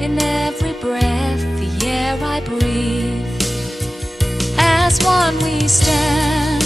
in every breath, the air I breathe. As one we stand,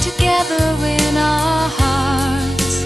together in our hearts.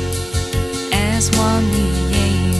As one we aim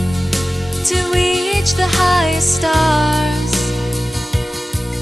to reach the highest stars.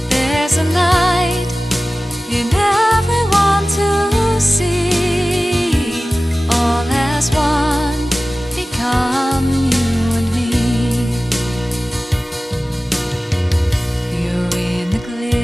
There's a light.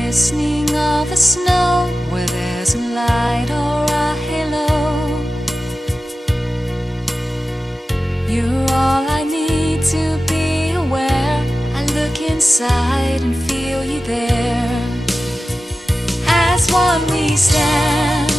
Glistening of the snow where there's a light or a halo. You're all I need to be aware. I look inside and feel you there. As one we stand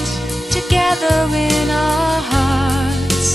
together in our hearts.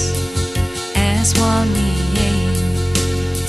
As one we aim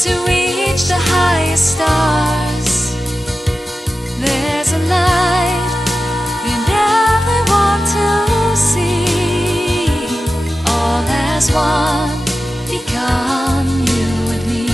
to reach the highest stars. Become you and me.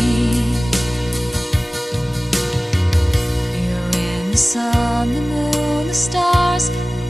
You're in the sun, the moon, the stars,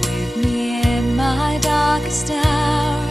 with me in my darkest hour.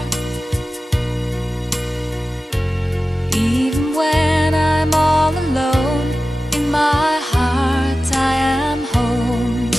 Even when I'm all alone, in my heart I am home.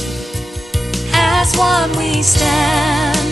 As one we stand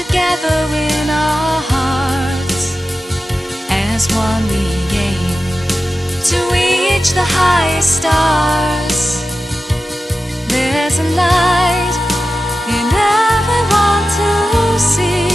together in our reach the highest stars. There's a light in everyone to see.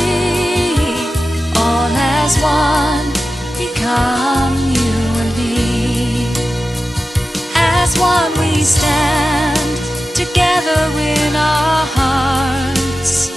All as one become you and me. As one we stand together in our hearts.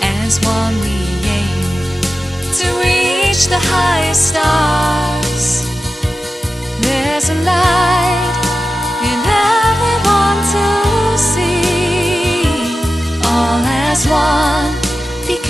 As one we aim to reach the highest stars.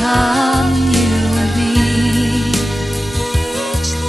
Become you and me.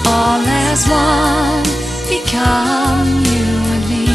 All as one become you and me.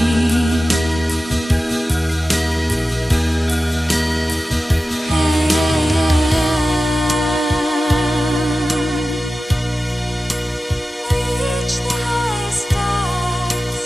Reach the highest stars.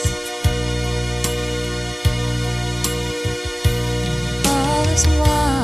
All is one.